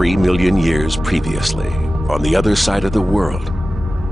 Three million years previously, on the other side of the world,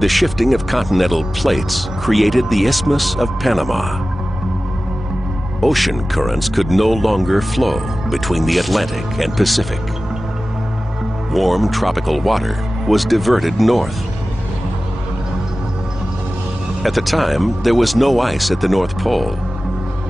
the shifting of continental plates created the Isthmus of Panama. Ocean currents could no longer flow between the Atlantic and Pacific. Warm tropical water was diverted north. At the time, there was no ice at the North Pole.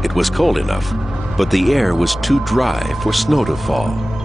It was cold enough, but the air was too dry for snow to fall.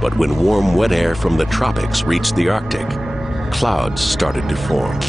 But when warm, wet air from the tropics reached the Arctic, clouds started to form.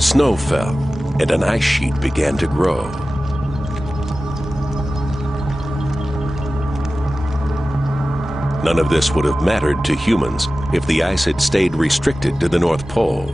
Snow fell, and an ice sheet began to grow. None of this would have mattered to humans if the ice had stayed restricted to the North Pole.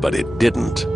But it didn't.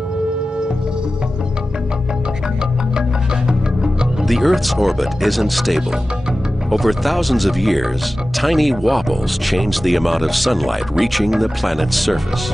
The Earth's orbit isn't stable. Over thousands of years, tiny wobbles change the amount of sunlight reaching the planet's surface.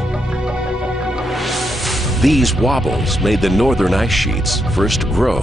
These wobbles made the northern ice sheets first grow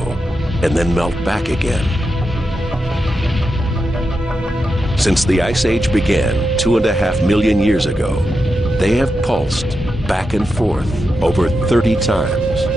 and then melt back again. Since the Ice Age began two and a half million years ago, they have pulsed back and forth over 30 times.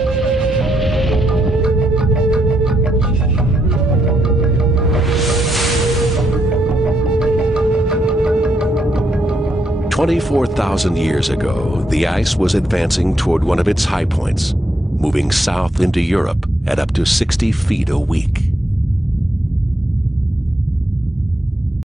Twenty-four thousand years ago, the ice was advancing toward one of its high points, moving south into Europe at up to 60 feet a week.